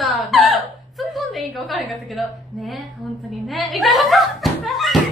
さ、突っ込んでいいか分からへんかったけど、ね、本当にね、みたいな。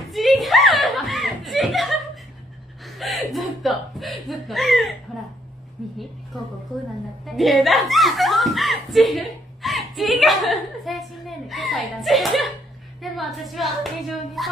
違う違うずっと、ずっと。ほら、ミヒ、こうこうこうなんだって。いやだ違う違う精神年齢5歳だし。でも私は22歳。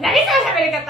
何その喋り方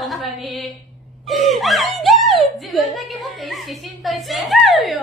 ほんまに。自分だけもっと意識しんといて。違うよ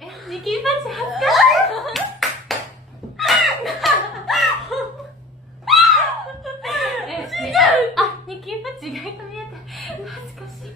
え、ニキビパッチ恥ずかしい。え、違うあ、ニキビパッチ意外と見えて恥ずかしい。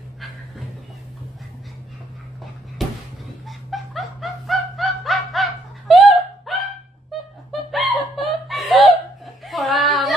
ほら、もう、い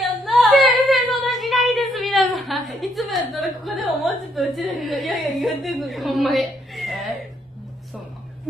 やな全然そんなしないです、皆さん。いつもやったらここでももうちょっとうちらにいやいや言ってんのにほんまに。えそうな。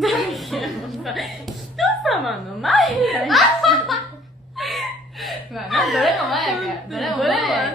いやもうさ人様の前にまあ、まあ、どれも前やから。どれも前や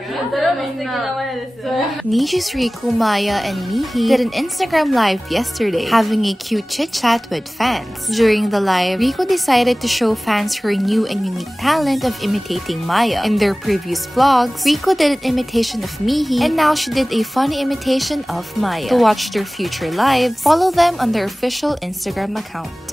Nishis Riku, Maya, and Mihi did an Instagram live yesterday, having a cute chit chat with fans. During the live, Riku decided to show fans her new and unique talent of imitating Maya. In their previous vlogs, Riku did an imitation of Mihi, and now she did a funny imitation of Maya. To watch their future lives, follow them on their official Instagram account.